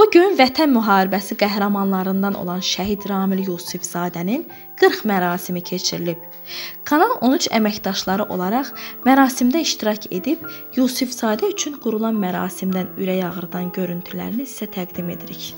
Bu gün Vətən müharibəsi qəhrəmanlarından olan şəhid Ramil Yusifzadənin 40 mərasimi keçirilib. Kanal 13 əməkdaşları olaraq mərasimdə iştirak edib Yusifzadə üçün qurulan mərasimdən ürək ağrıdan görüntülərini sizə təqdim edirik.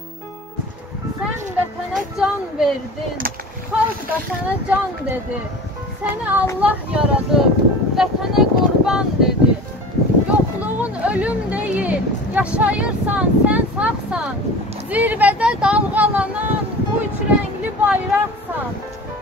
Sən vətənə can verdin, xalq da sənə can dedi. Səni Allah yaradıb, vətənə qurban dedi. Yoxluğun ölüm deyil, yaşayırsan, sən sağsan. Zirvədə dalğalanan bu üç rəngli bayraqsan.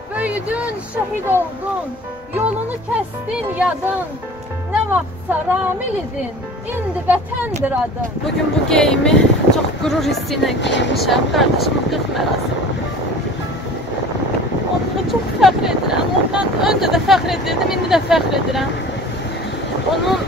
Böyüdün, şəhid oldun, yolunu kəsdin yadın. Nə vaxtsa Ramil idin, indi vətəndir adın. Bugün bu geyimi çox qürur hissi ilə geyinmişəm. Qardaşımın 40 mərasimi. Onunla çox fəxr edirəm. Ondan öncə də fəxr edirdim, indi də fəxr edirəm. Onun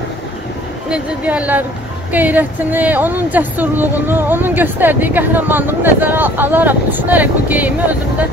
necə deyirlər, qeyrətini, onun cəsurluğunu, onun göstərdiyi qəhrəmanlığı nəzərə alaraq, düşünərək bu geyimi özümdə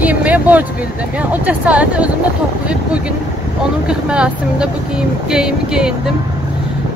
geyinməyə borc bildim. Yəni o cəsarəti özümdə toplayıb bu gün onun 40 mərasimində bu geyim, geyimi geyindim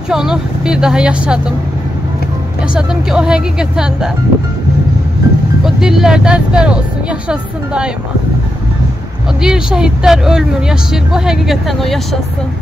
ki, onu bir daha yaşadım. Yaşadım ki, o həqiqətən də o dillərdə əzbər olsun, yaşasın daima. O deyir şəhidlər ölmür, yaşayır. Bu həqiqətən o yaşasın.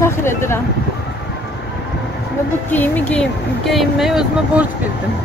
Fəxr edirəm. Və bu geyimi geyim, geyinməyi özümə borc bildim.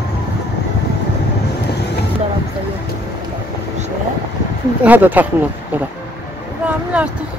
Daha da təxminən belə. Ramil artıq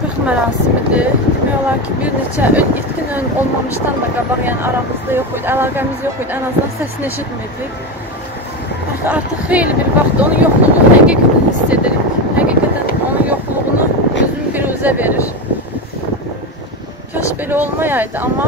40 mərasimidir. Demək olar ki, bir neçə itkin olmamışdan da qabaq, yəni aramızda yox idi, əlaqəmiz yox idi, ən azından səsini eşitmirdik. Artıq, artıq xeyli bir vaxt onun yoxluğunu həqiqətən hiss edirik. Həqiqətən onun yoxluğunu özünü biruzə verir. Belə olmayaydı, amma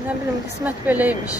nə bilim, qismət belə imiş.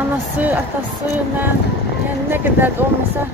Anası, atası, mən, yəni nə qədər də olmasa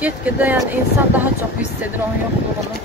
get-gedə yəni insan daha çox hiss edir onun yoxluğunu.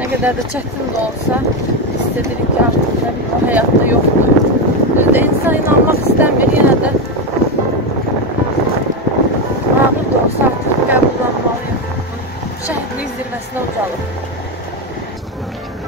Nə qədər də çətin də olsa hiss edirik ki, artıq nə bilim,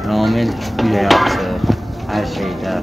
Ramil ürək açıq, hər şeydə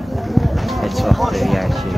heç vaxt deyər ki,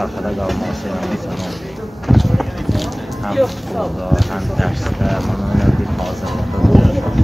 arxada qalmaq istəyən insan olmayıb. Həm futbolda, həm dərsdə, mənə elə bir hazırlıqda olmuşam.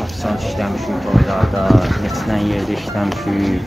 Afisant işləmişik toylarda, neçdən yerdə işləmişik.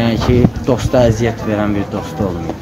Yəni ki, dosta əziyyət verən bir dost olmayıb.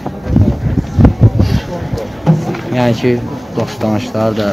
Yəni ki, dostanışlar da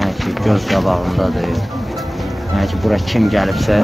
yəni ki, göz qabağındadır. Yəni ki, bura kim gəlibsə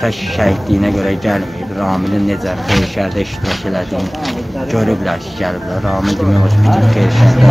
tək şəhidliyinə görə gəlməyib. Ramilin necə xeyirşərdə iştirak elədiyini görüblər ki, gəliblər. Ramil demək olar ki, bütün xeyirşərdə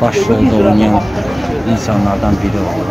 baş rolda oynayan insanlardan biri olur.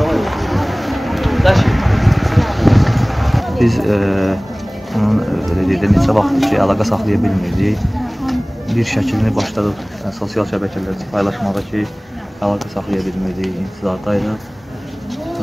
Biz e, onun e, belə deyək də neçə vaxtdır ki, əlaqə saxlaya bilmirdik. Bir şəklini başladıq yəni, sosial şəbəkələrdə paylaşmağa ki, əlaqə saxlaya bilmirdik, intizardaydıq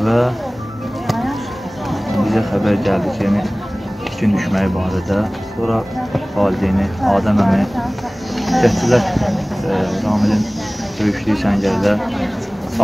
və bizə xəbər gəldi ki, yəni itkin düşməyi barədə. Sonra valideyni Adəm əmi getdilər e, Ramilin döyüşdüyü səngərdə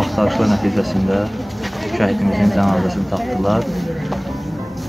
axtarışlar nəticəsində şəhidimizin cənazəsini tapdılar.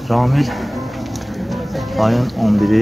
Ramil ayın 11-i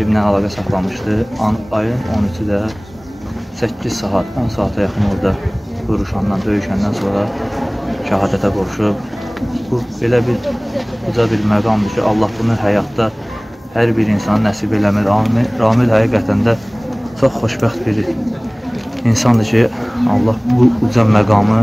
evlə əlaqə saxlamışdı. Ayın 13-ü də 8 saat, 10 saata yaxın orada vuruşandan, döyüşəndən sonra şəhadətə qovuşub. Bu belə bir uca bir məqamdır ki, Allah bunu həyatda hər bir insana nəsib eləmir. Ramil, Ramil həqiqətən də çox xoşbəxt bir insandır ki, Allah bu uca məqamı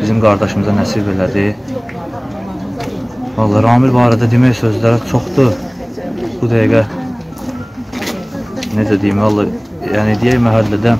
bizim qardaşımıza nəsib elədi. Vallahi Ramil barədə demək sözlərə çoxdur. Bu dəqiqə necə deyim, vallahi yəni deyək məhəllədə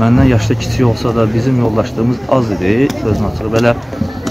məndən yaşda kiçik olsa da bizim yoldaşlığımız az idi, sözün açığı belə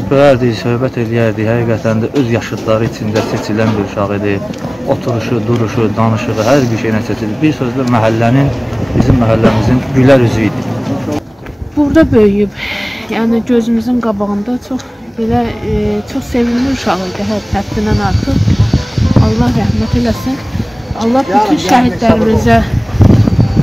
görərdik, söhbət eləyərdik. Həqiqətən də öz yaşıdları içində seçilən bir uşaq idi. Oturuşu, duruşu, danışığı, hər bir şeylə seçildi. Bir sözlə məhəllənin, bizim məhəlləmizin gülər üzü idi. Burada böyüyüb, yəni gözümüzün qabağında çox belə e, çox sevimli uşaq idi, hər həddindən artıq. Allah rəhmət eləsin. Allah bütün şəhidlərimizə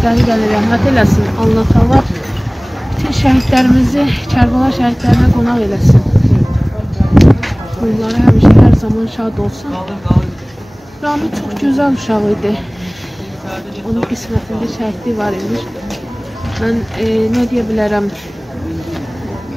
dəli-dəli rəhmət eləsin. Allah Allah bütün şəhidlərimizi Kərbəla şəhidlərinə qonaq eləsin. Ruhları həmişə hər zaman şad olsun. Rami çox gözəl uşaq idi. Onun qismətində şəhidlik var imiş. Mən e, nə deyə bilərəm?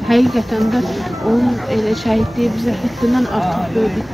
Həqiqətən də onun elə şəhidliyi bizə həddindən artıq böyük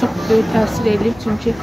çox böyük təsir eləyib çünki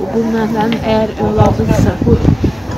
bu məhəllənin əgər övladıdırsa, bu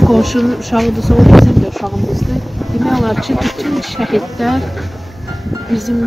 qonşunun uşağıdırsa, o bizim də uşağımızdır. Demək olar ki, bütün şəhidlər bizim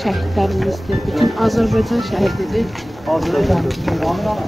şəhidlərimizdir. Bütün Azərbaycan şəhididir.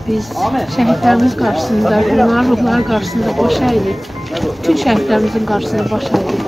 Biz şəhidlərimiz qarşısında, onların ruhları qarşısında baş əyirik. Bütün şəhidlərimizin qarşısında baş əyirik.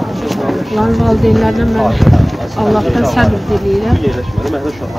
Onların valideynlərinə mən Allahdan səbr diləyirəm.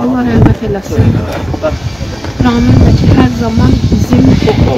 Allah rəhmət eləsin. Ramin də ki, hər zaman bizim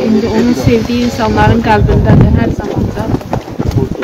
indi onun sevdiyi insanların qəlbindədir. Hər zaman da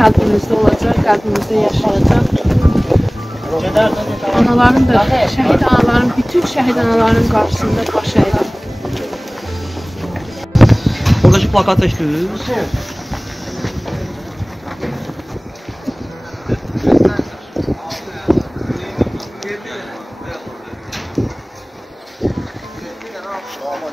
qəlbimizdə olacaq, qəlbimizdə yaşayacaq. Anaların da, şəhid anaların, bütün şəhid anaların qarşısında baş əyirəm. Oradakı plakat seçdiniz?